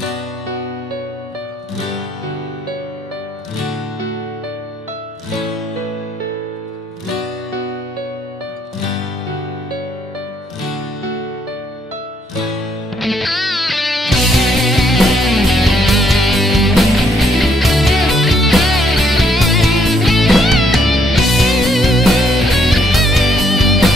จะ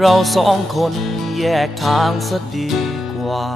เราสองคนแยกทางซะดีกว่า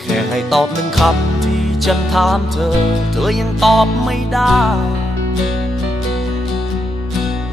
แค่ให้ตอบหนึ่งคำที่ฉันถามเธอ เธอยังตอบไม่ได้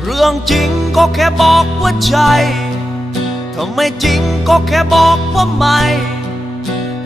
เรื่องจริงก็แค่บอกว่าใช่ถ้าไม่จริงก็แค่บอกว่าไม่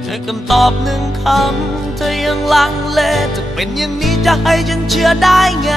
แค่คำตอบหนึ่งคำเธอยังลังเลจะเป็นอย่างนี้จะให้ฉันเชื่อได้ไง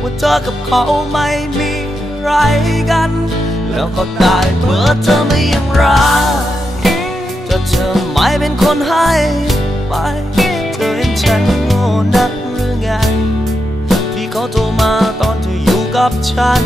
ว่าเธอกับเขาไม่มี ไรกัน แล้วก็ได้เมื่อเธอไม่ยังรักจะเธอไม่เป็นคนให้ไป เธอเห็นฉันโง่นักหรือไง ที่เขาโทรมาตอนเธออยู่กับฉัน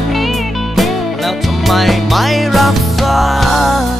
แล้วทำไมไม่รับสาย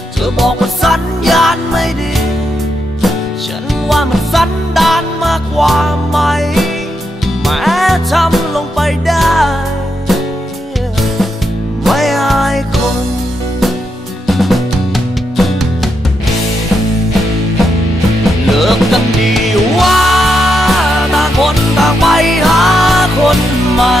คนใหม่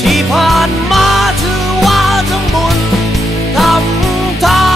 ที่ผ่านมาถือว่าทั้งบุญทำทา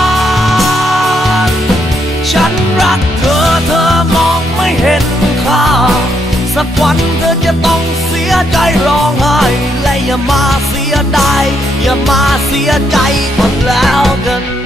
น ฉันรักเธอเธอมองไม่เห็นค่า สักวันเธอจะต้องเสียใจร้องไห้ และอย่ามาเสียดายอย่ามาเสียใจคนแล้วกัน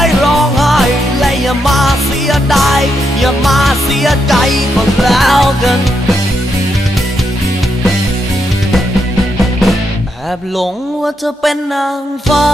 สียร้องไห้และอย่ามาเสียดายอย่ามาเสียใจคนแล้วกันแอบหลงว่าเธอเป็นนางฟ้า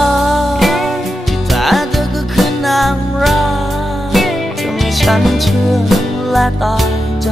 ที่แท้เธอก็คือนางร้ายทำให้ฉันเชื่อและตายใจ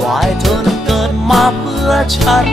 ว่าเธอนั้นเกิดมาเพื่อฉัน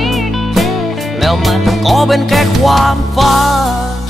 แล้วมันก็เป็นแค่ความฝัน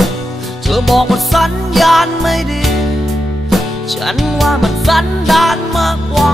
เธอบอกว่าสัญญาณไม่ดี ฉันว่ามันสันดานมากกว่า